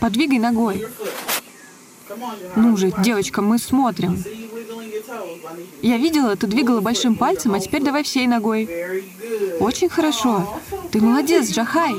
Подвигай ногой. Ну же, девочка, мы смотрим. Я видела, ты двигала большим пальцем, а теперь давай всей ногой. Очень хорошо. Ты молодец, Джахай.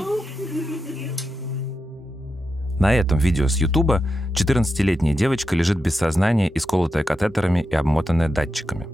На этом видео с Ютуба 14-летняя девочка лежит без сознания, исколотая катетерами и обмотанная датчиками.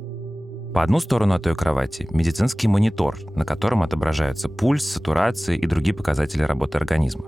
По одну сторону от ее кровати медицинский монитор, на котором отображаются пульс, сатурация и другие показатели работы организма.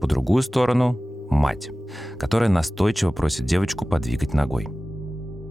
По другую сторону — мать, которая настойчиво просит девочку подвигать ногой.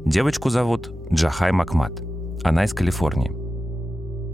Девочку зовут Джахай Макмат. Она из Калифорнии.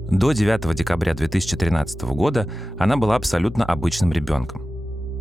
До 9 декабря 2013 года она была абсолютно обычным ребенком.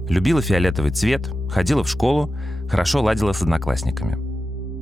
Любила фиолетовый цвет, ходила в школу, хорошо ладила с одноклассниками.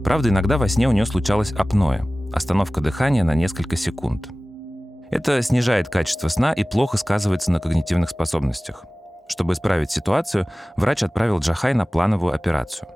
Правда, иногда во сне у нее случалось апноэ – остановка дыхания на несколько секунд. Это снижает качество сна и плохо сказывается на когнитивных способностях. Чтобы исправить ситуацию, врач отправил Джахай на плановую операцию.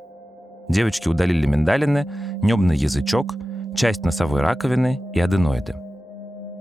Девочке удалили миндалины, небный язычок, часть носовой раковины и аденоиды.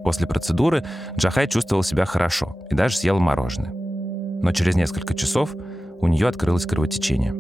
После процедуры Джахай чувствовал себя хорошо и даже съел мороженое но через несколько часов у нее открылось кровотечение.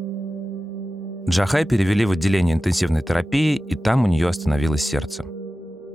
Джахай перевели в отделение интенсивной терапии, и там у нее остановилось сердце.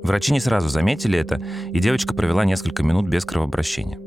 Врачи не сразу заметили это, и девочка провела несколько минут без кровообращения.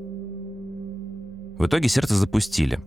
В итоге сердце запустили,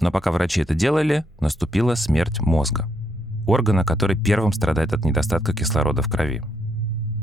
но пока врачи это делали, наступила смерть мозга, органа, который первым страдает от недостатка кислорода в крови.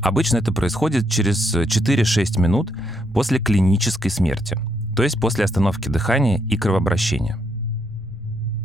Обычно это происходит через 4-6 минут после клинической смерти – то есть после остановки дыхания и кровообращения.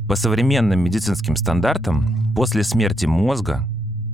По современным медицинским стандартам, после смерти мозга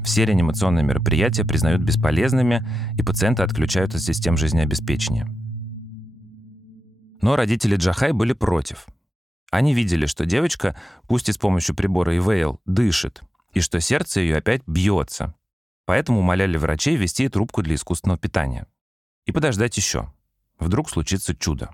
все реанимационные мероприятия признают бесполезными, и пациента отключают от систем жизнеобеспечения. Но родители Джахай были против. Они видели, что девочка, пусть и с помощью прибора ИВЛ, дышит, и что сердце ее опять бьется. Поэтому умоляли врачей ввести трубку для искусственного питания. И подождать еще. Вдруг случится чудо.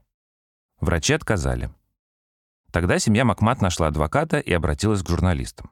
Врачи отказали. Тогда семья Макмат нашла адвоката и обратилась к журналистам.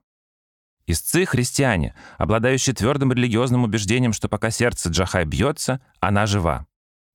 Истцы — христиане, обладающие твердым религиозным убеждением, что пока сердце Джахай бьется, она жива,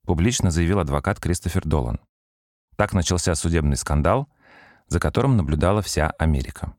публично заявил адвокат Кристофер Долан. Так начался судебный скандал, за которым наблюдала вся Америка.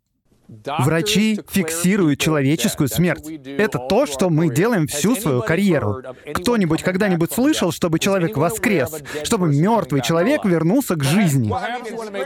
Врачи фиксируют человеческую смерть. Это то, что мы делаем всю свою карьеру. Кто-нибудь когда-нибудь слышал, чтобы человек воскрес, чтобы мертвый человек вернулся к жизни?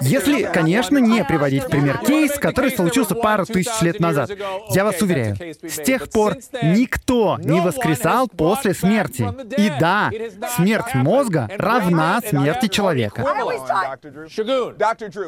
Если, конечно, не приводить в пример кейс, который случился пару тысяч лет назад. Я вас уверяю, с тех пор никто не воскресал после смерти. И да, смерть мозга равна смерти человека.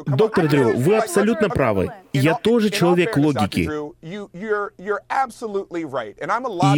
Доктор Дрю, вы абсолютно правы. Я тоже человек человек логики.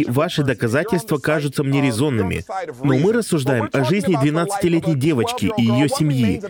И ваши доказательства кажутся мне резонными. Но мы рассуждаем о жизни 12-летней девочки и ее семьи.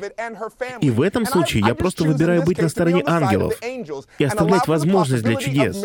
И в этом случае я просто выбираю быть на стороне ангелов и оставлять возможность для чудес.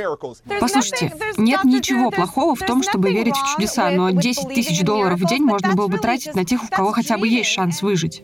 Послушайте, нет ничего плохого в том, чтобы верить в чудеса, но 10 тысяч долларов в день можно было бы тратить на тех, у кого хотя бы есть шанс выжить.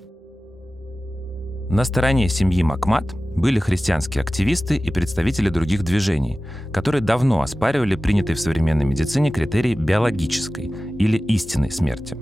На стороне семьи Макмат были христианские активисты и представители других движений, которые давно оспаривали принятый в современной медицине критерий биологической или истинной смерти.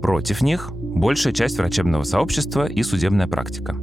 Против них большая часть врачебного сообщества и судебная практика.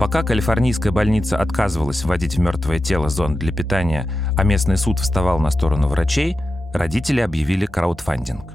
Пока калифорнийская больница отказывалась вводить в мертвое тело зонд для питания, а местный суд вставал на сторону врачей, родители объявили краудфандинг.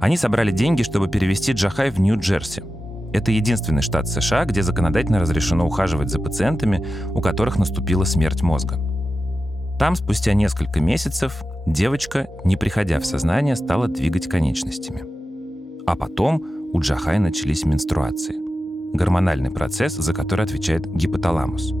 Они собрали деньги, чтобы перевести Джахай в Нью-Джерси – это единственный штат США, где законодательно разрешено ухаживать за пациентами, у которых наступила смерть мозга. Там спустя несколько месяцев девочка, не приходя в сознание, стала двигать конечностями. А потом у Джахай начались менструации. Гормональный процесс, за который отвечает гипоталамус.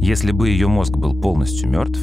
Если бы ее мозг был полностью мертв,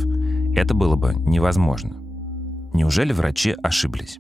это было бы невозможно. Неужели врачи ошиблись?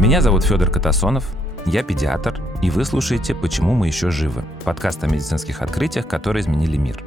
Меня зовут Федор Катасонов, я педиатр, и вы слушаете «Почему мы еще живы» – подкаст о медицинских открытиях, которые изменили мир.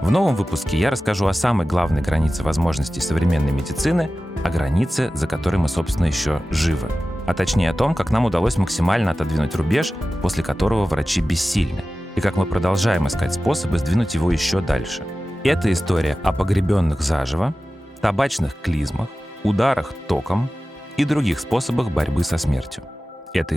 В новом выпуске я расскажу о самой главной границе возможностей современной медицины, о границе, за которой мы, собственно, еще живы. А точнее о том, как нам удалось максимально отодвинуть рубеж, после которого врачи бессильны, и как мы продолжаем искать способы сдвинуть его еще дальше. Это история о погребенных заживо, табачных клизмах, ударах током, и других способах борьбы со смертью. Это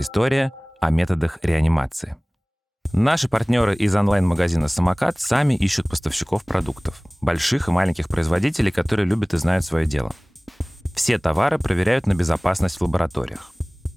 история о методах реанимации. Наши партнеры из онлайн-магазина «Самокат» сами ищут поставщиков продуктов. Больших и маленьких производителей, которые любят и знают свое дело. Все товары проверяют на безопасность в лабораториях.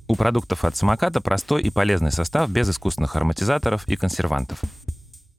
У продуктов от «Самоката» простой и полезный состав без искусственных ароматизаторов и консервантов.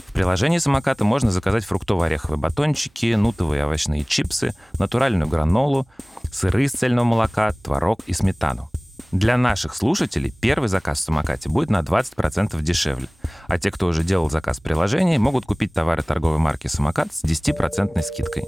В приложении «Самоката» можно заказать фруктово-ореховые батончики, нутовые овощные чипсы, натуральную гранолу, сыры из цельного молока, творог и сметану. Для наших слушателей первый заказ в самокате будет на 20% дешевле. А те, кто уже делал заказ в приложении, могут купить товары торговой марки «Самокат» с 10% скидкой.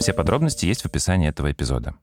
Все подробности есть в описании этого эпизода.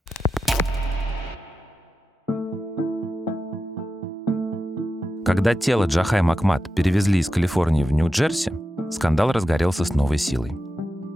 Когда тело Джахай Макмат перевезли из Калифорнии в Нью-Джерси, скандал разгорелся с новой силой.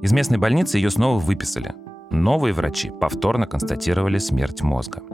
Из местной больницы ее снова выписали. Новые врачи повторно констатировали смерть мозга –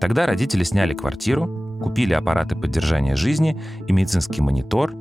Тогда родители сняли квартиру, купили аппараты поддержания жизни и медицинский монитор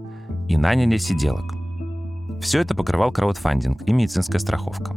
и наняли сиделок. Все это покрывал краудфандинг и медицинская страховка.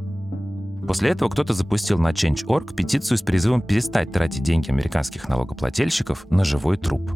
После этого кто-то запустил на Change.org петицию с призывом перестать тратить деньги американских налогоплательщиков на живой труп.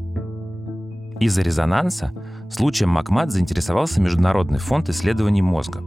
Из-за резонанса случаем Макмат заинтересовался Международный фонд исследований мозга.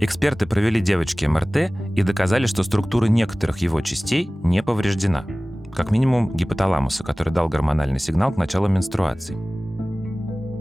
Эксперты провели девочке МРТ и доказали, что структура некоторых его частей не повреждена – как минимум гипоталамуса, который дал гормональный сигнал к началу менструации.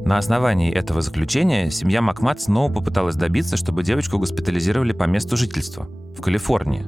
На основании этого заключения семья Макмат снова попыталась добиться, чтобы девочку госпитализировали по месту жительства, в Калифорнии.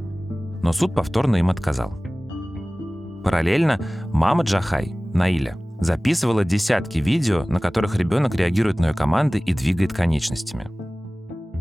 Но суд повторно им отказал. Параллельно мама Джахай, Наиля, записывала десятки видео, на которых ребенок реагирует на ее команды и двигает конечностями.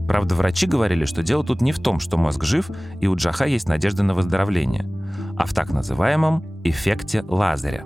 Правда, врачи говорили, что дело тут не в том, что мозг жив, и у Джахай есть надежда на выздоровление – а в так называемом эффекте Лазаря.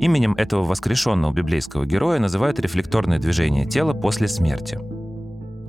Именем этого воскрешенного библейского героя называют рефлекторное движение тела после смерти.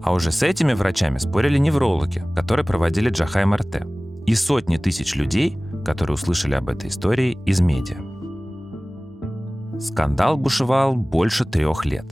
А уже с этими врачами спорили неврологи, которые проводили Джахай МРТ, и сотни тысяч людей, которые услышали об этой истории из медиа. Скандал бушевал больше трех лет.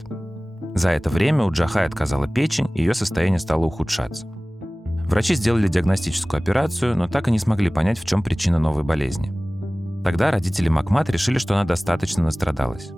За это время у Джахай отказала печень, и ее состояние стало ухудшаться. Врачи сделали диагностическую операцию, но так и не смогли понять, в чем причина новой болезни. Тогда родители Макмат решили, что она достаточно настрадалась.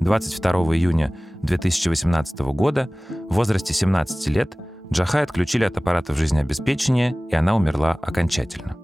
22 июня 2018 года в возрасте 17 лет Джахай отключили от аппаратов жизнеобеспечения, и она умерла окончательно.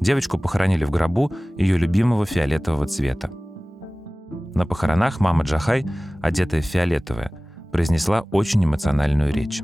Девочку похоронили в гробу ее любимого фиолетового цвета. На похоронах мама Джахай, одетая в фиолетовое, произнесла очень эмоциональную речь.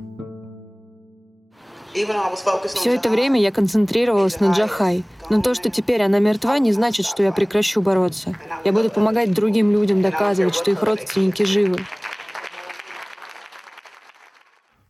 Все это время я концентрировалась на Джахай. Но то, что теперь она мертва, не значит, что я прекращу бороться. Я буду помогать другим людям доказывать, что их родственники живы.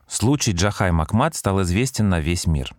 Случай Джахай Макмат стал известен на весь мир.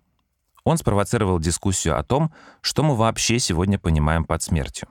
Он спровоцировал дискуссию о том, что мы вообще сегодня понимаем под смертью.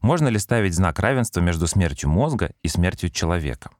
Можно ли ставить знак равенства между смертью мозга и смертью человека?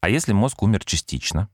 А если мозг умер частично?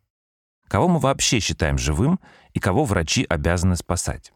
Кого мы вообще считаем живым и кого врачи обязаны спасать?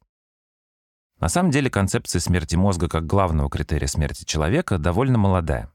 На самом деле концепция смерти мозга как главного критерия смерти человека довольно молодая.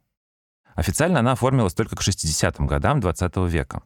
Официально она оформилась только к 60-м годам 20 века.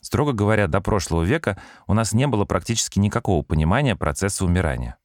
Строго говоря, до прошлого века у нас не было практически никакого понимания процесса умирания.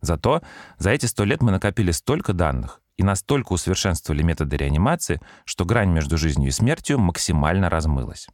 Зато за эти сто лет мы накопили столько данных и настолько усовершенствовали методы реанимации, что грань между жизнью и смертью максимально размылась.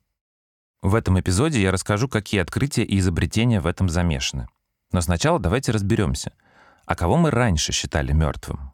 В этом эпизоде я расскажу, какие открытия и изобретения в этом замешаны. Но сначала давайте разберемся, а кого мы раньше считали мертвым?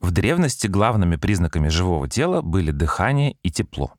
В древности главными признаками живого тела были дыхание и тепло.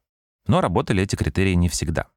Но работали эти критерии не всегда.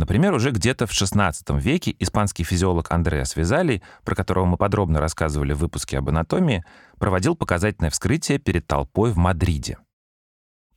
Например, уже где-то в XVI веке испанский физиолог Андреас Визалий, про которого мы подробно рассказывали в выпуске об анатомии, проводил показательное вскрытие перед толпой в Мадриде.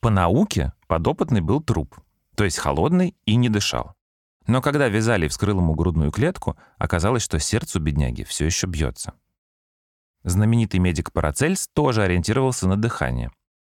По науке Подопытный был труп, то есть холодный и не дышал. Но когда вязали и вскрыл ему грудную клетку, оказалось, что сердце у бедняги все еще бьется. Знаменитый медик Парацельс тоже ориентировался на дыхание.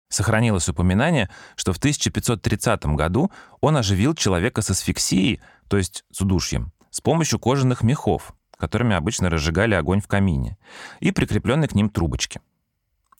Сохранилось упоминание, что в 1530 году он оживил человека с асфиксией, то есть с удушьем, с помощью кожаных мехов, которыми обычно разжигали огонь в камине, и прикрепленной к ним трубочки.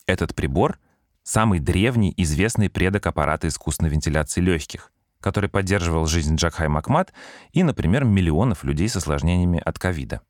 Этот прибор самый древний известный предок аппарата искусственной вентиляции легких, который поддерживал жизнь Джакхай Макмат и, например, миллионов людей с осложнениями от ковида.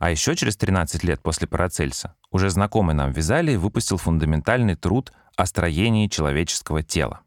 А еще через 13 лет после Парацельса уже знакомый нам Визалий выпустил фундаментальный труд о строении человеческого тела.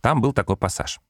Там был такой пассаж.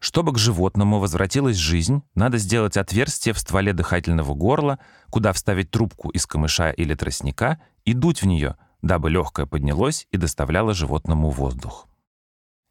Чтобы к животному возвратилась жизнь, надо сделать отверстие в стволе дыхательного горла, куда вставить трубку из камыша или тростника и дуть в нее, дабы легкое поднялось и доставляло животному воздух.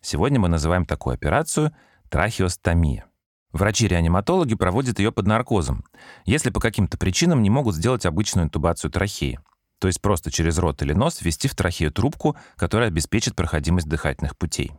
Сегодня мы называем такую операцию трахеостомия. Врачи-реаниматологи проводят ее под наркозом, если по каким-то причинам не могут сделать обычную интубацию трахеи, то есть просто через рот или нос ввести в трахею трубку, которая обеспечит проходимость дыхательных путей.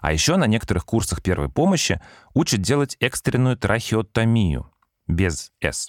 А еще на некоторых курсах первой помощи учат делать экстренную трахеотомию без «С».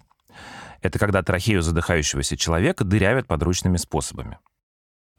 Это когда трахею задыхающегося человека дырявят подручными способами.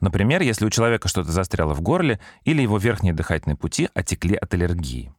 Например, если у человека что-то застряло в горле или его верхние дыхательные пути отекли от аллергии.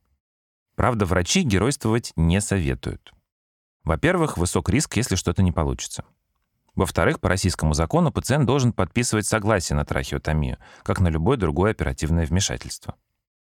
Правда, врачи геройствовать не советуют. Во-первых, высок риск, если что-то не получится. Во-вторых, по российскому закону пациент должен подписывать согласие на трахеотомию, как на любое другое оперативное вмешательство.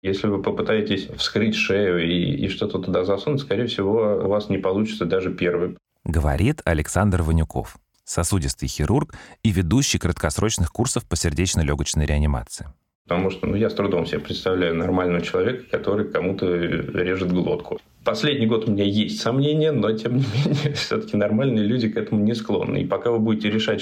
Если вы попытаетесь вскрыть шею и, и что-то туда засунуть, скорее всего, у вас не получится даже первый. Говорит Александр Ванюков, сосудистый хирург и ведущий краткосрочных курсов по сердечно-легочной реанимации. Потому что ну, я с трудом себе представляю нормального человека, который кому-то режет глотку. Последний год у меня есть сомнения, но тем не менее все-таки нормальные люди к этому не склонны. И пока вы будете решать,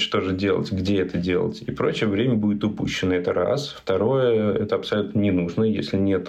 что же делать, где это делать и прочее, время будет упущено. Это раз. Второе, это абсолютно не нужно. Если нет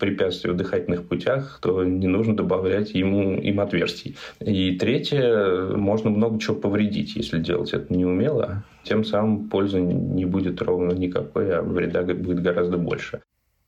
препятствий в дыхательных путях, то не нужно добавлять ему, им отверстий. И третье, можно много чего повредить, если делать это неумело. Тем самым пользы не будет ровно никакой, а вреда будет гораздо больше.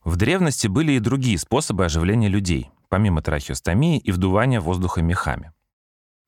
В древности были и другие способы оживления людей, помимо трахеостомии и вдувания воздуха мехами.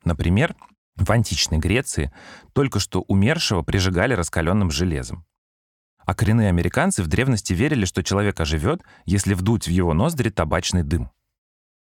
Например, в античной Греции только что умершего прижигали раскаленным железом. А коренные американцы в древности верили, что человек оживет, если вдуть в его ноздри табачный дым.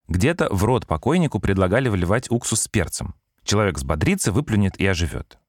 Где-то в рот покойнику предлагали вливать уксус с перцем. Человек взбодрится, выплюнет и оживет.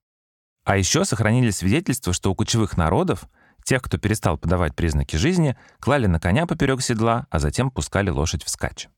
А еще сохранились свидетельства, что у кочевых народов тех, кто перестал подавать признаки жизни, клали на коня поперек седла, а затем пускали лошадь вскачь.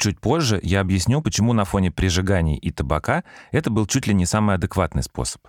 Чуть позже я объясню, почему на фоне прижиганий и табака это был чуть ли не самый адекватный способ.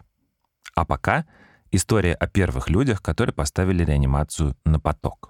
А пока история о первых людях, которые поставили реанимацию на поток.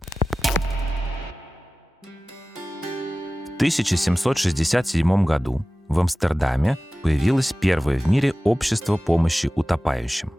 В 1767 году в Амстердаме появилось первое в мире общество помощи утопающим.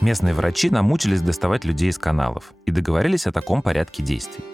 Местные врачи намучились доставать людей из каналов и договорились о таком порядке действий.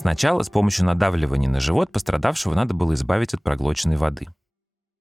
Сначала с помощью надавливания на живот пострадавшего надо было избавить от проглоченной воды.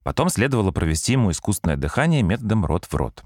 Потом следовало провести ему искусственное дыхание методом рот в рот.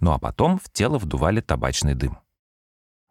Ну а потом в тело вдували табачный дым.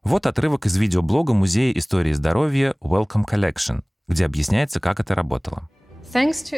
Вот отрывок из видеоблога Музея истории здоровья Welcome Collection, где объясняется, как это работало.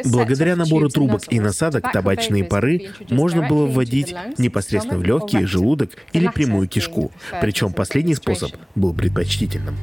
Благодаря набору трубок и насадок табачные пары можно было вводить непосредственно в легкие, желудок или прямую кишку. Причем последний способ был предпочтительным.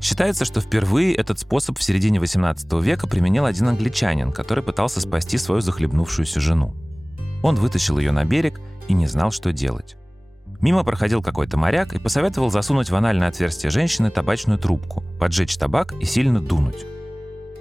Считается, что впервые этот способ в середине 18 века применил один англичанин, который пытался спасти свою захлебнувшуюся жену. Он вытащил ее на берег и не знал, что делать. Мимо проходил какой-то моряк и посоветовал засунуть в анальное отверстие женщины табачную трубку, поджечь табак и сильно дунуть.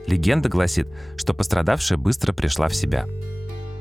Легенда гласит, что пострадавшая быстро пришла в себя.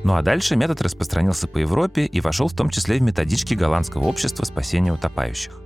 Ну а дальше метод распространился по Европе и вошел в том числе в методички голландского общества спасения утопающих.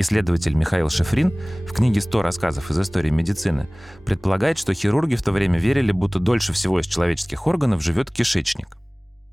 Исследователь Михаил Шефрин в книге «100 рассказов из истории медицины» предполагает, что хирурги в то время верили, будто дольше всего из человеческих органов живет кишечник.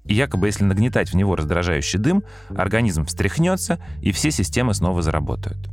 И якобы если нагнетать в него раздражающий дым, организм встряхнется, и все системы снова заработают.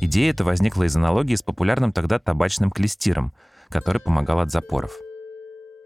Идея эта возникла из аналогии с популярным тогда табачным клестиром, который помогал от запоров.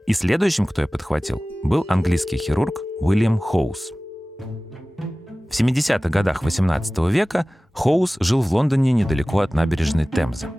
И следующим, кто я подхватил, был английский хирург Уильям Хоус. В 70-х годах XVIII века Хоус жил в Лондоне недалеко от набережной Темзы.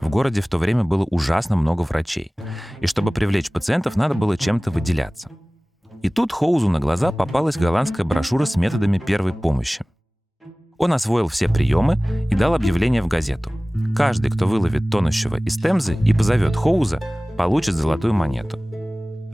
В городе в то время было ужасно много врачей, и чтобы привлечь пациентов, надо было чем-то выделяться. И тут Хоузу на глаза попалась голландская брошюра с методами первой помощи. Он освоил все приемы и дал объявление в газету. Каждый, кто выловит тонущего из Темзы и позовет Хоуза, получит золотую монету.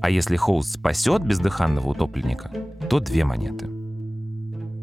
А если Хоуз спасет бездыханного утопленника, то две монеты –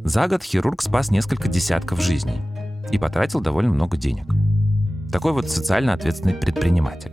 за год хирург спас несколько десятков жизней и потратил довольно много денег. Такой вот социально ответственный предприниматель.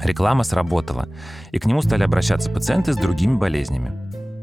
Реклама сработала, и к нему стали обращаться пациенты с другими болезнями.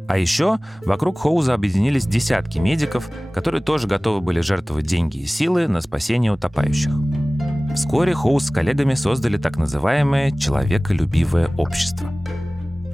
А еще вокруг Хоуза объединились десятки медиков, которые тоже готовы были жертвовать деньги и силы на спасение утопающих. Вскоре Хоуз с коллегами создали так называемое «человеколюбивое общество».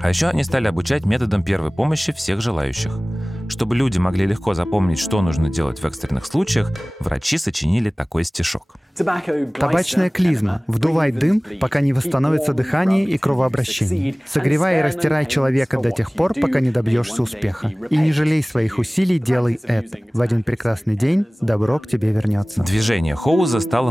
А еще они стали обучать методам первой помощи всех желающих. Чтобы люди могли легко запомнить, что нужно делать в экстренных случаях, врачи сочинили такой стишок. Табачная клизма. Вдувай дым, пока не восстановится дыхание и кровообращение. Согревай и растирай человека до тех пор, пока не добьешься успеха. И не жалей своих усилий, делай это. В один прекрасный день добро к тебе вернется. Движение Хоуза стало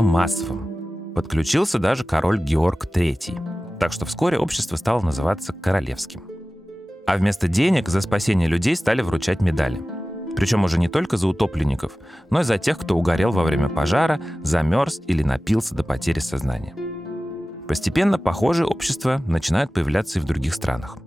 массовым. Подключился даже король Георг III. Так что вскоре общество стало называться королевским. А вместо денег за спасение людей стали вручать медали. Причем уже не только за утопленников, но и за тех, кто угорел во время пожара, замерз или напился до потери сознания. Постепенно похожие общества начинают появляться и в других странах.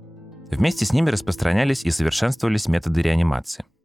Вместе с ними распространялись и совершенствовались методы реанимации –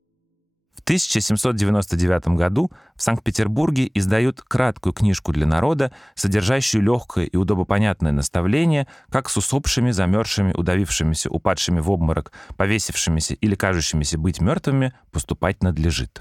в 1799 году в Санкт-Петербурге издают краткую книжку для народа, содержащую легкое и удобопонятное наставление, как с усопшими, замерзшими, удавившимися, упадшими в обморок, повесившимися или кажущимися быть мертвыми поступать надлежит.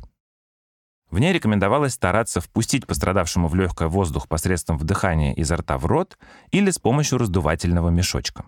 В ней рекомендовалось стараться впустить пострадавшему в легкое воздух посредством вдыхания изо рта в рот или с помощью раздувательного мешочка.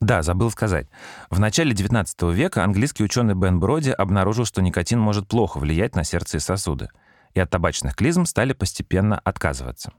Да, забыл сказать. В начале XIX века английский ученый Бен Броди обнаружил, что никотин может плохо влиять на сердце и сосуды, и от табачных клизм стали постепенно отказываться.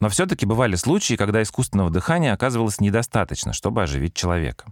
Но все-таки бывали случаи, когда искусственного дыхания оказывалось недостаточно, чтобы оживить человека.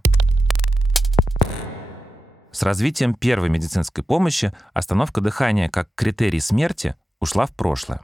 С развитием первой медицинской помощи остановка дыхания как критерий смерти ушла в прошлое.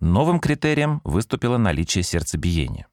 Новым критерием выступило наличие сердцебиения.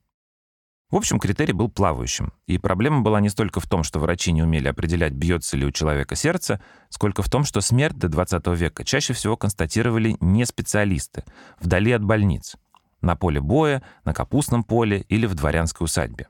В общем, критерий был плавающим. И проблема была не столько в том, что врачи не умели определять, бьется ли у человека сердце, сколько в том, что смерть до 20 века чаще всего констатировали не специалисты, вдали от больниц, на поле боя, на капустном поле или в дворянской усадьбе.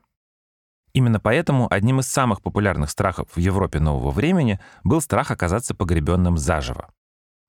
Именно поэтому одним из самых популярных страхов в Европе нового времени был страх оказаться погребенным заживо.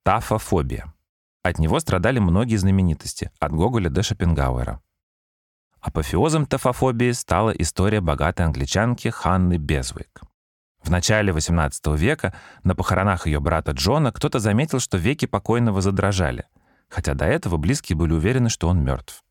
Тафофобия. От него страдали многие знаменитости, от Гоголя до Шопенгауэра. Апофеозом тафофобии стала история богатой англичанки Ханны Безвик. В начале XVIII века на похоронах ее брата Джона кто-то заметил, что веки покойного задрожали, хотя до этого близкие были уверены, что он мертв.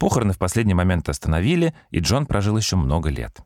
Похороны в последний момент остановили, и Джон прожил еще много лет.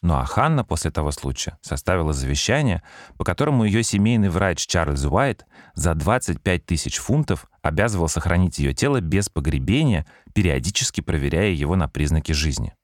Ну а Ханна после того случая составила завещание, по которому ее семейный врач Чарльз Уайт за 25 тысяч фунтов обязывал сохранить ее тело без погребения, периодически проверяя его на признаки жизни.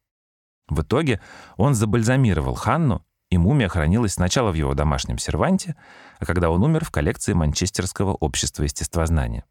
В итоге он забальзамировал Ханну, и мумия хранилась сначала в его домашнем серванте, а когда он умер в коллекции Манчестерского общества естествознания.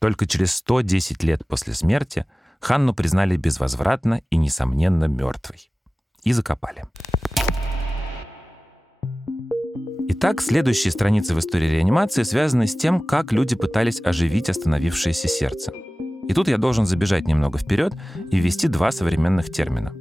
Только через 110 лет после смерти Ханну признали безвозвратно и, несомненно, мертвой и закопали. Итак, следующие страницы в истории реанимации связаны с тем, как люди пытались оживить остановившееся сердце. И тут я должен забежать немного вперед и ввести два современных термина.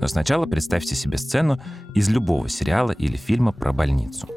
Но сначала представьте себе сцену из любого сериала или фильма про больницу.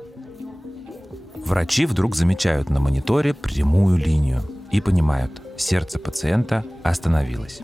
Врачи вдруг замечают на мониторе прямую линию и понимают, сердце пациента остановилось.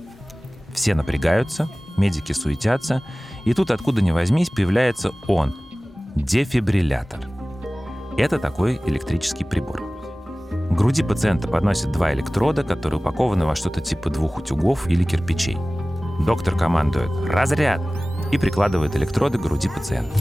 Все напрягаются, медики суетятся, и тут откуда ни возьмись появляется он – дефибриллятор. Это такой электрический прибор. К груди пациента подносят два электрода, которые упакованы во что-то типа двух утюгов или кирпичей. Доктор командует «Разряд!» и прикладывает электроды к груди пациента.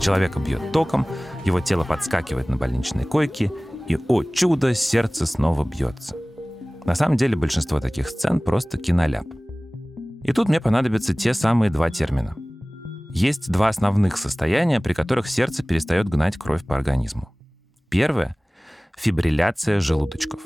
Человека бьет током, его тело подскакивает на больничной койке, и, о чудо, сердце снова бьется. На самом деле большинство таких сцен просто киноляп. И тут мне понадобятся те самые два термина. Есть два основных состояния, при которых сердце перестает гнать кровь по организму. Первое — фибрилляция желудочков.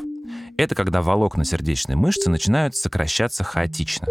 Это когда волокна сердечной мышцы начинают сокращаться хаотично.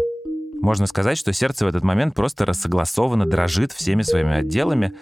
Можно сказать, что сердце в этот момент просто рассогласованно дрожит всеми своими отделами,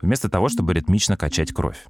вместо того, чтобы ритмично качать кровь.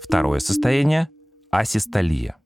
Второе состояние — асистолия.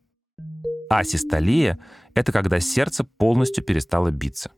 Асистолия — это когда сердце полностью перестало биться.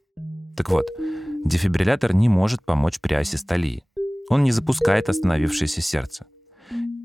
Так вот, дефибриллятор не может помочь при асистолии. Он не запускает остановившееся сердце.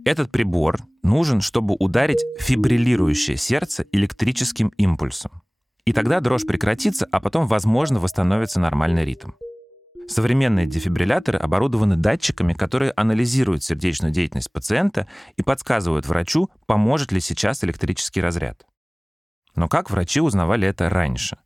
Этот прибор нужен, чтобы ударить фибриллирующее сердце электрическим импульсом. И тогда дрожь прекратится, а потом, возможно, восстановится нормальный ритм. Современные дефибрилляторы оборудованы датчиками, которые анализируют сердечную деятельность пациента и подсказывают врачу, поможет ли сейчас электрический разряд. Но как врачи узнавали это раньше?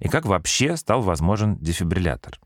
И как вообще стал возможен дефибриллятор?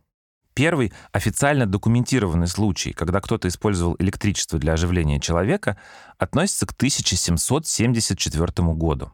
Первый официально документированный случай, когда кто-то использовал электричество для оживления человека, относится к 1774 году.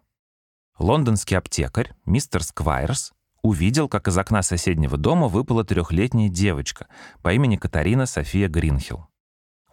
Лондонский аптекарь мистер Сквайрс увидел, как из окна соседнего дома выпала трехлетняя девочка по имени Катарина София Гринхилл.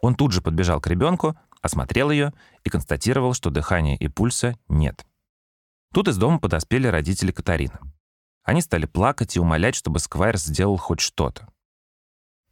Он тут же подбежал к ребенку, осмотрел ее и констатировал, что дыхания и пульса нет. Тут из дома подоспели родители Катарины. Они стали плакать и умолять, чтобы Сквайрс сделал хоть что-то.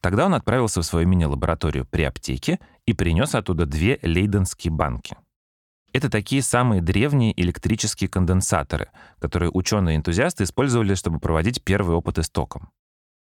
Тогда он отправился в свою мини-лабораторию при аптеке и принес оттуда две лейденские банки — это такие самые древние электрические конденсаторы, которые ученые-энтузиасты использовали, чтобы проводить первые опыты с током.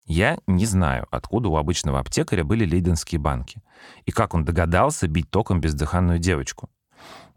Я не знаю, откуда у обычного аптекаря были лейденские банки, и как он догадался бить током бездыханную девочку.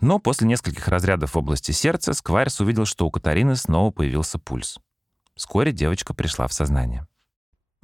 Но после нескольких разрядов в области сердца Сквайрс увидел, что у Катарины снова появился пульс. Вскоре девочка пришла в сознание.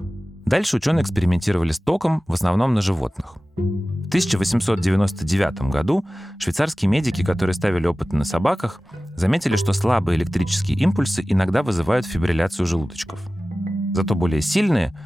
Дальше ученые экспериментировали с током, в основном на животных. В 1899 году швейцарские медики, которые ставили опыты на собаках, заметили, что слабые электрические импульсы иногда вызывают фибрилляцию желудочков. Зато более сильные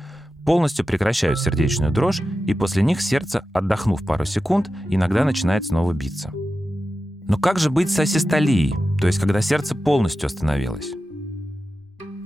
полностью прекращают сердечную дрожь, и после них сердце, отдохнув пару секунд, иногда начинает снова биться. Но как же быть с асистолией, то есть когда сердце полностью остановилось?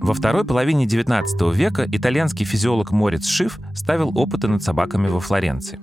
Во второй половине XIX века итальянский физиолог Морец Шиф ставил опыты над собаками во Флоренции.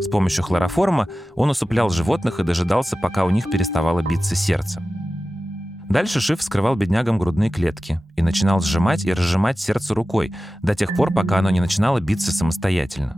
С помощью хлороформа он усыплял животных и дожидался, пока у них переставало биться сердце. Дальше Шиф вскрывал беднягам грудные клетки и начинал сжимать и разжимать сердце рукой до тех пор, пока оно не начинало биться самостоятельно.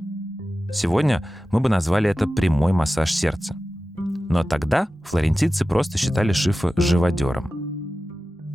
Сегодня мы бы назвали это прямой массаж сердца. Но тогда флорентийцы просто считали Шифа живодером.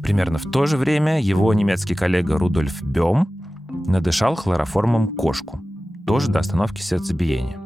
Примерно в то же время его немецкий коллега Рудольф Бем надышал хлороформом кошку, тоже до остановки сердцебиения.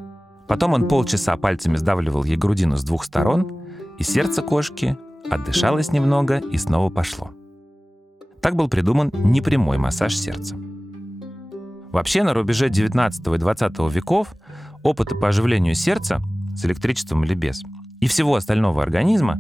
Потом он полчаса пальцами сдавливал ей грудину с двух сторон, и сердце кошки отдышалось немного и снова пошло. Так был придуман непрямой массаж сердца. Вообще, на рубеже 19 и 20 веков опыты по оживлению сердца с электричеством или без и всего остального организма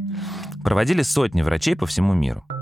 проводили сотни врачей по всему миру –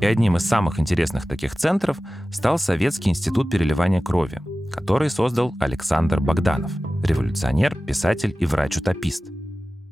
и одним из самых интересных таких центров стал Советский институт переливания крови, который создал Александр Богданов, революционер, писатель и врач-утопист.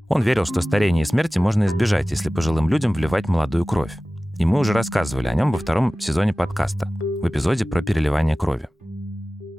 Он верил, что старение и смерти можно избежать, если пожилым людям вливать молодую кровь. И мы уже рассказывали о нем во втором сезоне подкаста, в эпизоде про переливание крови.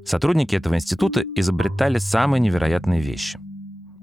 Сотрудники этого института изобретали самые невероятные вещи.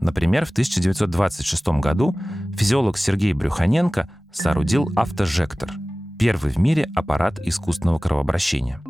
Например, в 1926 году физиолог Сергей Брюханенко соорудил автожектор — первый в мире аппарат искусственного кровообращения.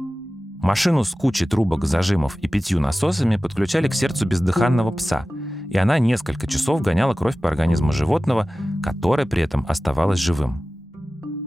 Машину с кучей трубок, зажимов и пятью насосами подключали к сердцу бездыханного пса, и она несколько часов гоняла кровь по организму животного, которое при этом оставалось живым.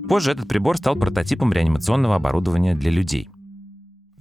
Позже этот прибор стал прототипом реанимационного оборудования для людей.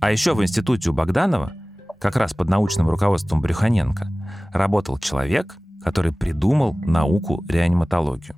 А еще в институте у Богданова, как раз под научным руководством Брюханенко, работал человек, который придумал науку реаниматологию.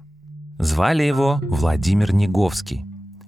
Звали его Владимир Неговский –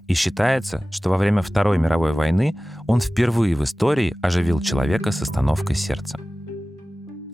и считается, что во время Второй мировой войны он впервые в истории оживил человека с остановкой сердца.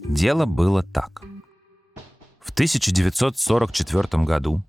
Дело было так. В 1944 году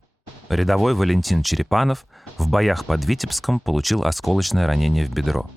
рядовой Валентин Черепанов в боях под Витебском получил осколочное ранение в бедро.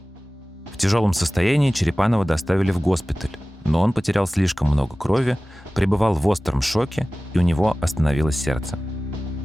В тяжелом состоянии Черепанова доставили в госпиталь, но он потерял слишком много крови, пребывал в остром шоке, и у него остановилось сердце.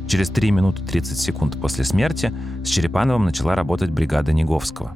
Через 3 минуты 30 секунд после смерти с Черепановым начала работать бригада Неговского.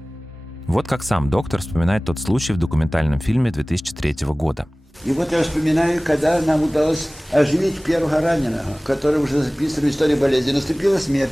Вот как сам доктор вспоминает тот случай в документальном фильме 2003 года. И вот я вспоминаю, когда нам удалось оживить первого раненого, который уже записан в истории болезни. Наступила смерть,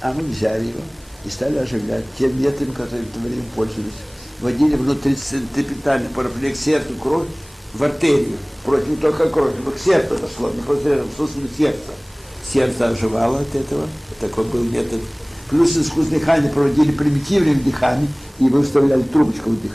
а мы взяли его и стали оживлять тем методом, которым в то время пользовались. Вводили внутрицентрипетальный парафлек сердцу кровь в артерию, против только крови, но к сердцу дошло, не просто в сосуд сердце оживало от этого. Такой был метод. Плюс искусственное дыхание проводили примитивным дыханием, и вы вставляли трубочку в дых,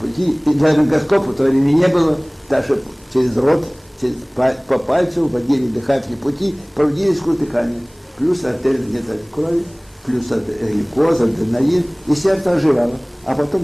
пути. И ларингоскопа в то время не было, даже через рот, через, по, по пальцу вводили дыхательные пути, проводили искусственное дыхание. Плюс артерия где-то крови, плюс глюкоза, адреналин, и сердце оживало. А потом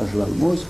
оживал мозг,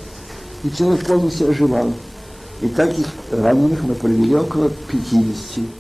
и человек полностью оживал. И таких раненых мы провели около 50.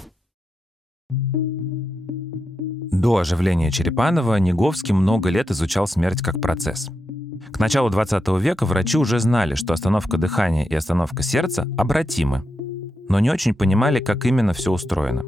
До оживления Черепанова Неговский много лет изучал смерть как процесс. К началу 20 века врачи уже знали, что остановка дыхания и остановка сердца обратимы, но не очень понимали, как именно все устроено.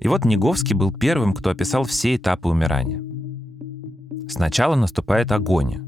И вот Неговский был первым, кто описал все этапы умирания. Сначала наступает агония.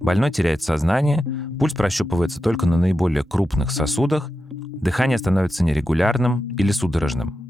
Больной теряет сознание, пульс прощупывается только на наиболее крупных сосудах, дыхание становится нерегулярным или судорожным.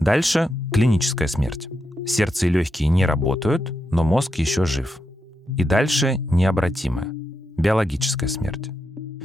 Дальше клиническая смерть. Сердце и легкие не работают, но мозг еще жив. И дальше необратимая. Биологическая смерть.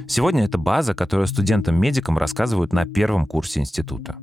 Сегодня это база, которую студентам-медикам рассказывают на первом курсе института.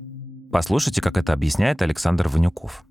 Послушайте, как это объясняет Александр Ванюков.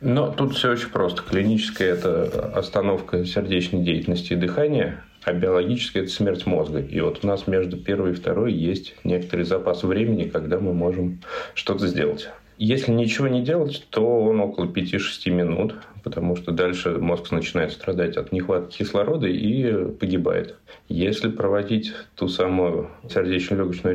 Но тут все очень просто. Клиническая – это остановка сердечной деятельности и дыхания, а биологическая – это смерть мозга. И вот у нас между первой и второй есть некоторый запас времени, когда мы можем что-то сделать. Если ничего не делать, то он около 5-6 минут, потому что дальше мозг начинает страдать от нехватки кислорода и погибает. Если проводить ту самую сердечно-легочную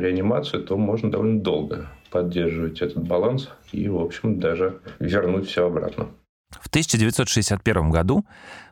реанимацию, то можно довольно долго поддерживать этот баланс и, в общем, даже вернуть все обратно. В 1961 году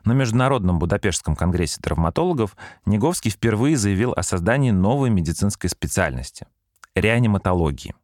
на Международном Будапештском конгрессе травматологов Неговский впервые заявил о создании новой медицинской специальности – реаниматологии.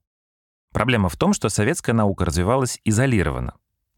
Проблема в том, что советская наука развивалась изолированно,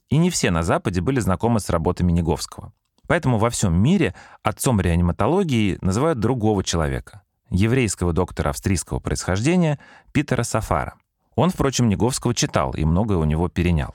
и не все на Западе были знакомы с работами Неговского. Поэтому во всем мире отцом реаниматологии называют другого человека, еврейского доктора австрийского происхождения Питера Сафара. Он, впрочем, Неговского читал и многое у него перенял.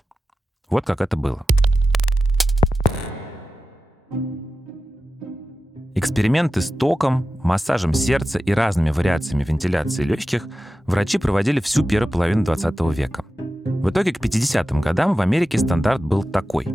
Вот как это было. Эксперименты с током, массажем сердца и разными вариациями вентиляции легких врачи проводили всю первую половину 20 века. В итоге к 50-м годам в Америке стандарт был такой.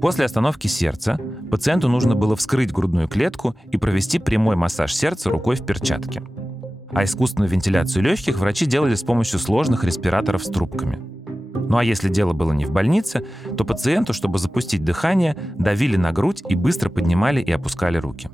После остановки сердца пациенту нужно было вскрыть грудную клетку и провести прямой массаж сердца рукой в перчатке. А искусственную вентиляцию легких врачи делали с помощью сложных респираторов с трубками. Ну а если дело было не в больнице, то пациенту, чтобы запустить дыхание, давили на грудь и быстро поднимали и опускали руки.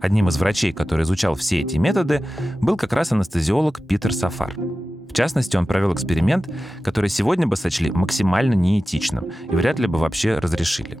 Одним из врачей, который изучал все эти методы, был как раз анестезиолог Питер Сафар. В частности, он провел эксперимент, который сегодня бы сочли максимально неэтичным и вряд ли бы вообще разрешили.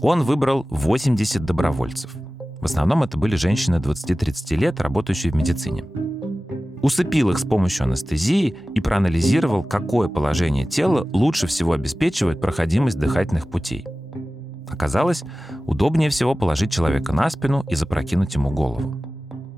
Он выбрал 80 добровольцев. В основном это были женщины 20-30 лет, работающие в медицине. Усыпил их с помощью анестезии и проанализировал, какое положение тела лучше всего обеспечивает проходимость дыхательных путей – Оказалось, удобнее всего положить человека на спину и запрокинуть ему голову.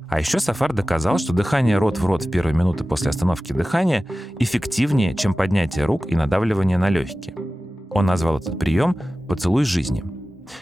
А еще Сафар доказал, что дыхание рот в рот в первые минуты после остановки дыхания эффективнее, чем поднятие рук и надавливание на легкие. Он назвал этот прием «поцелуй жизни»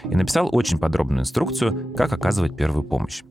и написал очень подробную инструкцию, как оказывать первую помощь.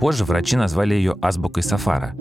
Позже врачи назвали ее азбукой Сафара,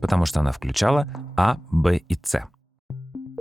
потому что она включала А, Б и С.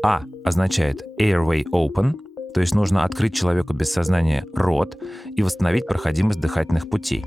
А означает airway open, то есть нужно открыть человеку без сознания рот и восстановить проходимость дыхательных путей.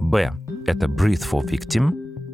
Б. Это breathe for victim.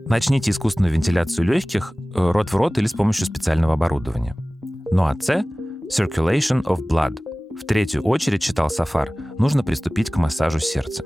Начните искусственную вентиляцию легких э, рот в рот или с помощью специального оборудования. Ну а С. Circulation of blood. В третью очередь, читал Сафар, нужно приступить к массажу сердца.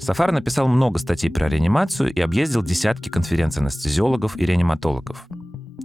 Сафар написал много статей про реанимацию и объездил десятки конференций анестезиологов и реаниматологов.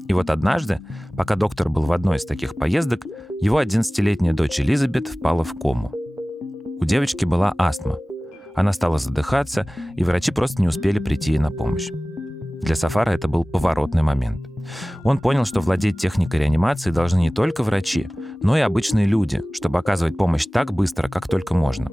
И вот однажды, пока доктор был в одной из таких поездок, его 11-летняя дочь Элизабет впала в кому. У девочки была астма. Она стала задыхаться, и врачи просто не успели прийти ей на помощь. Для Сафара это был поворотный момент. Он понял, что владеть техникой реанимации должны не только врачи, но и обычные люди, чтобы оказывать помощь так быстро, как только можно.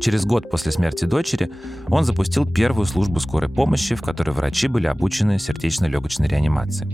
Через год после смерти дочери он запустил первую службу скорой помощи, в которой врачи были обучены сердечно-легочной реанимации.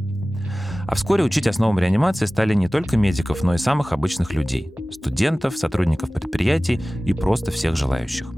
А вскоре учить основам реанимации стали не только медиков, но и самых обычных людей – студентов, сотрудников предприятий и просто всех желающих.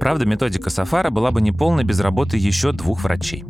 Правда, методика Сафара была бы неполной без работы еще двух врачей.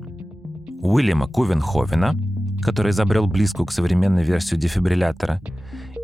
Уильяма Кувенховена, который изобрел близкую к современной версию дефибриллятора,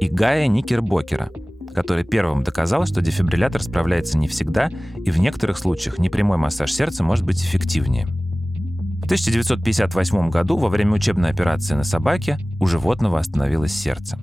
и Гая Никербокера, который первым доказал, что дефибриллятор справляется не всегда, и в некоторых случаях непрямой массаж сердца может быть эффективнее – 1958 году во время учебной операции на собаке у животного остановилось сердце.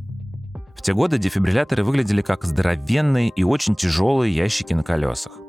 В те годы дефибрилляторы выглядели как здоровенные и очень тяжелые ящики на колесах.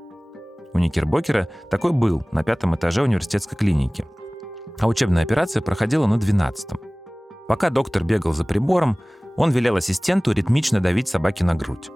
У Никербокера такой был на пятом этаже университетской клиники. А учебная операция проходила на двенадцатом. Пока доктор бегал за прибором, он велел ассистенту ритмично давить собаке на грудь.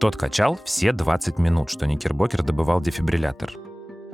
Тот качал все 20 минут, что Никербокер добывал дефибриллятор.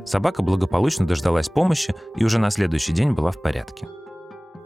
Собака благополучно дождалась помощи и уже на следующий день была в порядке.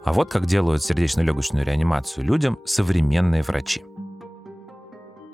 А вот как делают сердечно-легочную реанимацию людям современные врачи.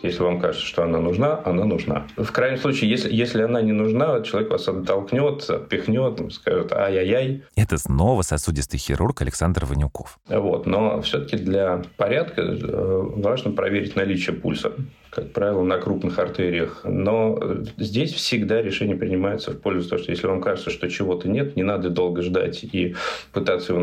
Если вам кажется, что она нужна, она нужна. В крайнем случае, если, если она не нужна, человек вас оттолкнет, отпихнет, скажет ай-яй-яй. Это снова сосудистый хирург Александр Ванюков. Вот. Но все-таки для порядка э, важно проверить наличие пульса как правило, на крупных артериях. Но здесь всегда решение принимается в пользу того, что если вам кажется, что чего-то нет, не надо долго ждать и пытаться его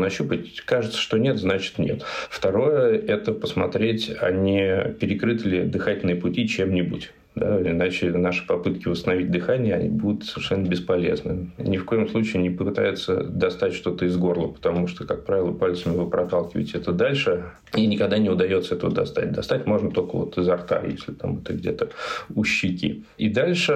нащупать. Кажется, что нет, значит нет. Второе – это посмотреть, а не перекрыты ли дыхательные пути чем-нибудь. Да, иначе наши попытки восстановить дыхание они будут совершенно бесполезны. Ни в коем случае не пытается достать что-то из горла, потому что, как правило, пальцами вы проталкиваете это дальше, и никогда не удается этого достать. Достать можно только вот изо рта, если там это где-то у щеки. И дальше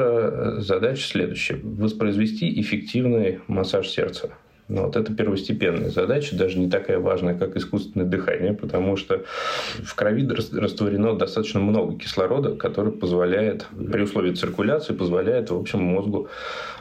э, задача следующая. Воспроизвести эффективный массаж сердца. Но вот это первостепенная задача, даже не такая важная, как искусственное дыхание, потому что в крови растворено достаточно много кислорода, который позволяет, при условии циркуляции, позволяет, в общем, мозгу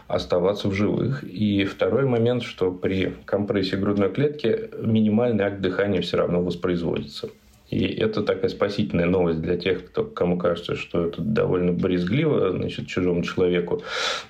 оставаться в живых. И второй момент, что при компрессии грудной клетки минимальный акт дыхания все равно воспроизводится. И это такая спасительная новость для тех, кто, кому кажется, что это довольно брезгливо, значит, чужому человеку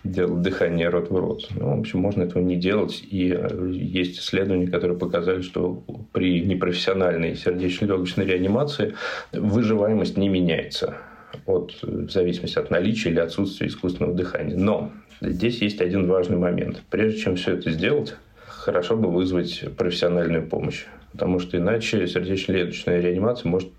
делать дыхание рот в рот. Ну, в общем, можно этого не делать. И э, есть исследования, которые показали, что при непрофессиональной сердечно-легочной реанимации выживаемость не меняется от, в зависимости от наличия или отсутствия искусственного дыхания. Но здесь есть один важный момент. Прежде чем все это сделать, хорошо бы вызвать профессиональную помощь потому что иначе сердечно-легочная реанимация может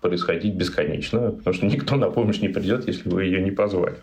происходить бесконечно, потому что никто на помощь не придет, если вы ее не позвали.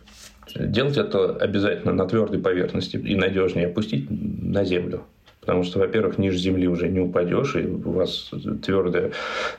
Делать это обязательно на твердой поверхности и надежнее опустить на землю. Потому что, во-первых, ниже земли уже не упадешь, и у вас твердая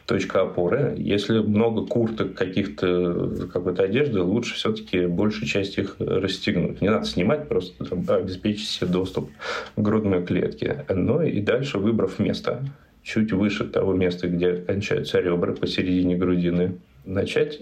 точка опоры. Если много курток каких-то, какой-то одежды, лучше все-таки большую часть их расстегнуть. Не надо снимать, просто там, обеспечить себе доступ к грудной клетке. Ну и дальше, выбрав место, чуть выше того места, где кончаются ребра, посередине грудины, начать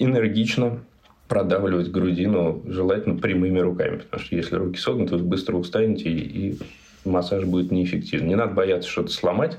энергично продавливать грудину, желательно прямыми руками, потому что если руки согнуты, вы быстро устанете и массаж будет неэффективен. Не надо бояться что-то сломать,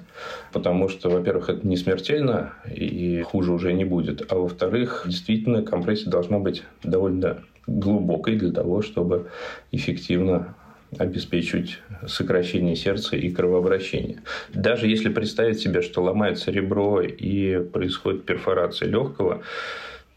потому что, во-первых, это не смертельно и хуже уже не будет, а во-вторых, действительно компрессия должна быть довольно глубокой для того, чтобы эффективно обеспечивать сокращение сердца и кровообращение. Даже если представить себе, что ломается ребро и происходит перфорация легкого,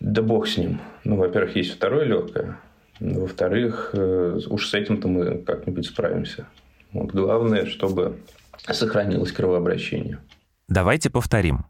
да бог с ним. Ну, во-первых, есть второе легкое, во-вторых, э, уж с этим-то мы как-нибудь справимся. Вот главное, чтобы сохранилось кровообращение. Давайте повторим.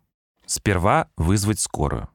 Сперва вызвать скорую.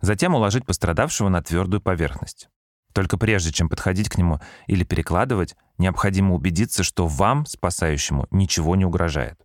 Затем уложить пострадавшего на твердую поверхность. Только прежде, чем подходить к нему или перекладывать, необходимо убедиться, что вам, спасающему, ничего не угрожает.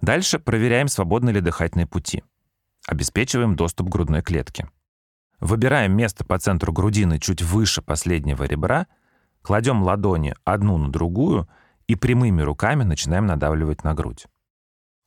Дальше проверяем, свободны ли дыхательные пути. Обеспечиваем доступ к грудной клетке. Выбираем место по центру грудины чуть выше последнего ребра, кладем ладони одну на другую и прямыми руками начинаем надавливать на грудь.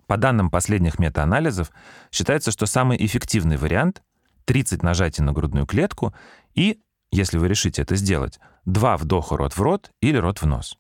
По данным последних метаанализов, считается, что самый эффективный вариант — 30 нажатий на грудную клетку и если вы решите это сделать, два вдоха рот в рот или рот в нос.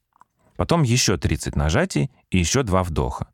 Потом еще 30 нажатий и еще два вдоха.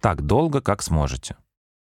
Так долго, как сможете.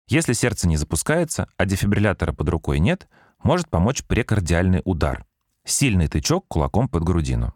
Если сердце не запускается, а дефибриллятора под рукой нет, может помочь прекардиальный удар. Сильный тычок кулаком под грудину.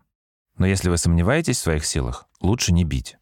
Но если вы сомневаетесь в своих силах, лучше не бить.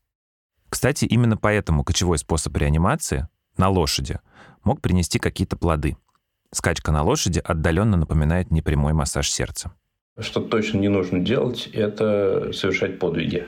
Кстати, именно поэтому кочевой способ реанимации на лошади мог принести какие-то плоды – Скачка на лошади отдаленно напоминает непрямой массаж сердца. Что точно не нужно делать, это совершать подвиги.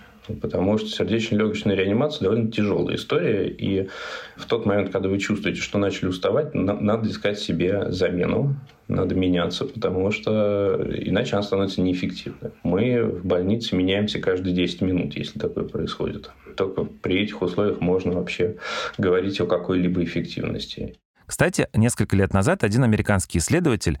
Потому что сердечно-легочная реанимация довольно тяжелая история. И в тот момент, когда вы чувствуете, что начали уставать, надо искать себе замену, надо меняться, потому что иначе она становится неэффективной. Мы в больнице меняемся каждые 10 минут, если такое происходит. Только при этих условиях можно вообще говорить о какой-либо эффективности. Кстати, несколько лет назад один американский исследователь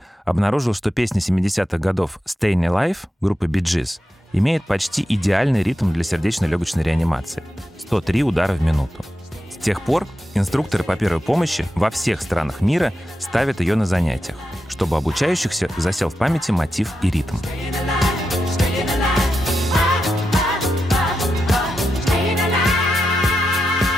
обнаружил, что песня 70-х годов «Staying Alive» группы Bee Gees имеет почти идеальный ритм для сердечно-легочной реанимации – 103 удара в минуту. С тех пор инструкторы по первой помощи во всех странах мира ставят ее на занятиях, чтобы обучающихся засел в памяти мотив и ритм.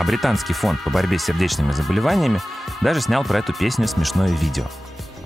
А британский фонд по борьбе с сердечными заболеваниями даже снял про эту песню смешное видео.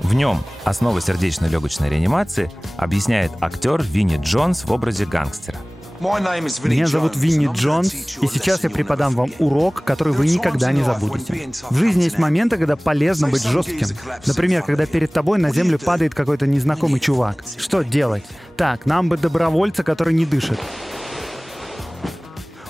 В нем основы сердечно-легочной реанимации объясняет актер Винни Джонс в образе гангстера. Меня зовут Винни Джонс, и сейчас я преподам вам урок, который вы никогда не забудете. В жизни есть моменты, когда полезно быть жестким. Например, когда перед тобой на землю падает какой-то незнакомый чувак. Что делать? Так, нам бы добровольца, который не дышит.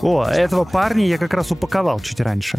О, этого парня я как раз упаковал чуть раньше.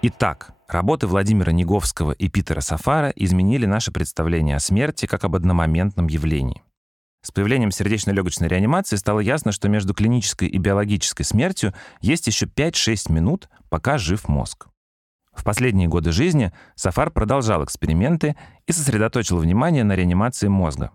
Итак, работы Владимира Неговского и Питера Сафара изменили наше представление о смерти как об одномоментном явлении. С появлением сердечно-легочной реанимации стало ясно, что между клинической и биологической смертью есть еще 5-6 минут, пока жив мозг. В последние годы жизни Сафар продолжал эксперименты и сосредоточил внимание на реанимации мозга.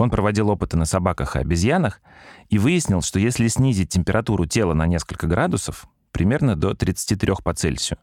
Он проводил опыты на собаках и обезьянах и выяснил, что если снизить температуру тела на несколько градусов, примерно до 33 по Цельсию,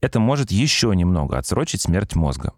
это может еще немного отсрочить смерть мозга.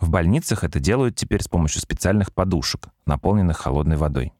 В больницах это делают теперь с помощью специальных подушек, наполненных холодной водой.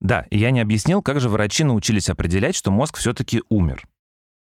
Да, и я не объяснил, как же врачи научились определять, что мозг все-таки умер.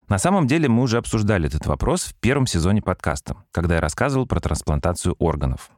На самом деле мы уже обсуждали этот вопрос в первом сезоне подкаста, когда я рассказывал про трансплантацию органов.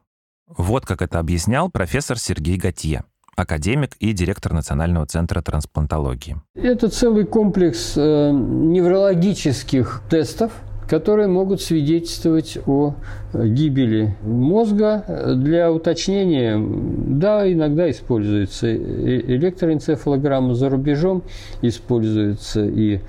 Вот как это объяснял профессор Сергей Готье, академик и директор Национального центра трансплантологии. Это целый комплекс э, неврологических тестов, которые могут свидетельствовать о гибели мозга. Для уточнения, да, иногда используется электроэнцефалограмма за рубежом, используется и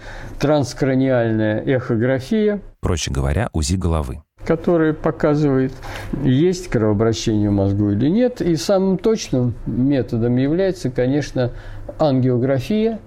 транскраниальная эхография. Проще говоря, УЗИ головы который показывает, есть кровообращение в мозгу или нет. И самым точным методом является, конечно, ангиография,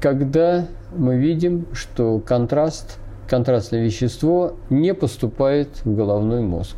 когда мы видим, что контраст, контрастное вещество не поступает в головной мозг,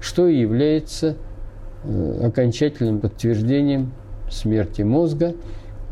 что и является э, окончательным подтверждением смерти мозга,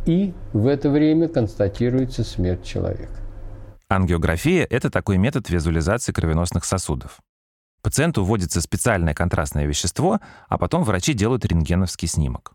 и в это время констатируется смерть человека. Ангиография – это такой метод визуализации кровеносных сосудов. Пациенту вводится специальное контрастное вещество, а потом врачи делают рентгеновский снимок.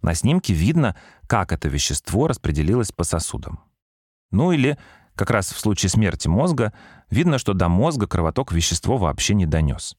На снимке видно, как это вещество распределилось по сосудам. Ну или, как раз в случае смерти мозга, видно, что до мозга кровоток вещество вообще не донес.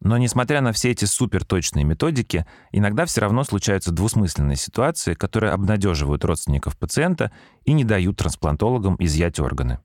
Но несмотря на все эти суперточные методики, иногда все равно случаются двусмысленные ситуации, которые обнадеживают родственников пациента и не дают трансплантологам изъять органы.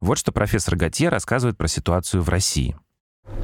Вот что профессор Готье рассказывает про ситуацию в России –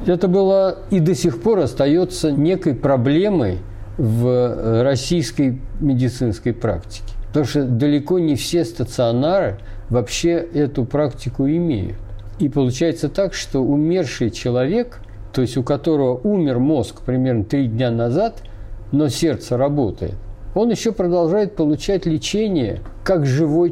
это было и до сих пор остается некой проблемой в э, российской медицинской практике. Потому что далеко не все стационары вообще эту практику имеют. И получается так, что умерший человек, то есть у которого умер мозг примерно три дня назад, но сердце работает, он еще продолжает получать лечение как живой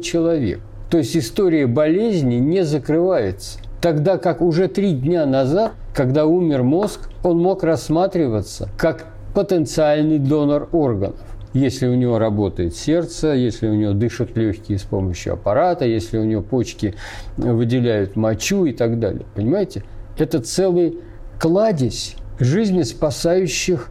человек. То есть история болезни не закрывается. Тогда как уже три дня назад, когда умер мозг, он мог рассматриваться как потенциальный донор органов. Если у него работает сердце, если у него дышат легкие с помощью аппарата, если у него почки выделяют мочу и так далее. Понимаете? Это целый кладезь жизнеспасающих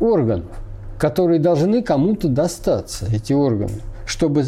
органов, которые должны кому-то достаться, эти органы чтобы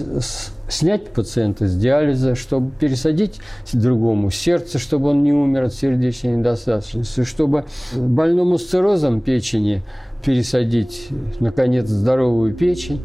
снять пациента с диализа, чтобы пересадить другому сердце, чтобы он не умер от сердечной недостаточности, чтобы больному с циррозом печени пересадить, наконец, здоровую печень.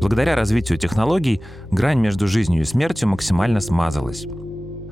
Благодаря развитию технологий грань между жизнью и смертью максимально смазалась.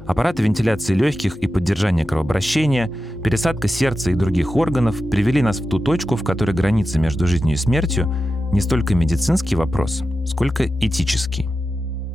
Аппараты вентиляции легких и поддержания кровообращения, пересадка сердца и других органов привели нас в ту точку, в которой граница между жизнью и смертью не столько медицинский вопрос, сколько этический.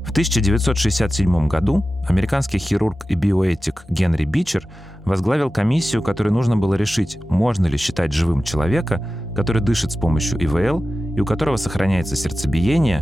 В 1967 году американский хирург и биоэтик Генри Бичер возглавил комиссию, которой нужно было решить, можно ли считать живым человека, который дышит с помощью ИВЛ и у которого сохраняется сердцебиение,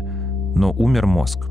но умер мозг.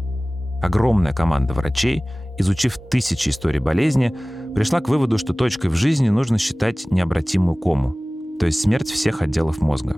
Огромная команда врачей, изучив тысячи историй болезни, пришла к выводу, что точкой в жизни нужно считать необратимую кому. то есть смерть всех отделов мозга.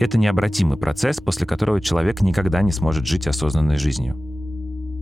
Это необратимый процесс, после которого человек никогда не сможет жить осознанной жизнью.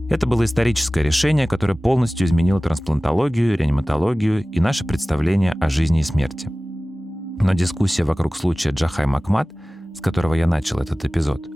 Это было историческое решение, которое полностью изменило трансплантологию, реаниматологию и наше представление о жизни и смерти. Но дискуссия вокруг случая Джахай Макмат, с которого я начал этот эпизод,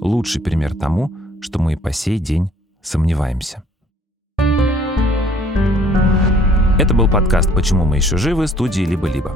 лучший пример тому, что мы и по сей день сомневаемся. Это был подкаст «Почему мы еще живы» студии «Либо-либо».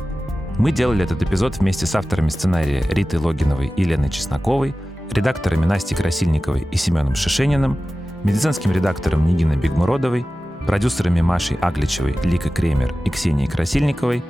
Мы делали этот эпизод вместе с авторами сценария Ритой Логиновой и Леной Чесноковой, редакторами Настей Красильниковой и Семеном Шишениным, медицинским редактором Нигиной Бигмуродовой, продюсерами Машей Агличевой, Ликой Кремер и Ксенией Красильниковой,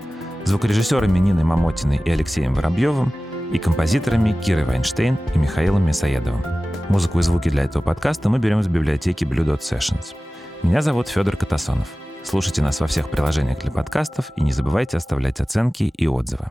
звукорежиссерами Ниной Мамотиной и Алексеем Воробьевым и композиторами Кирой Вайнштейн и Михаилом Мясоедовым. Музыку и звуки для этого подкаста мы берем из библиотеки Blue Dot Sessions. Меня зовут Федор Катасонов. Слушайте нас во всех приложениях для подкастов и не забывайте оставлять оценки и отзывы.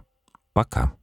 Пока.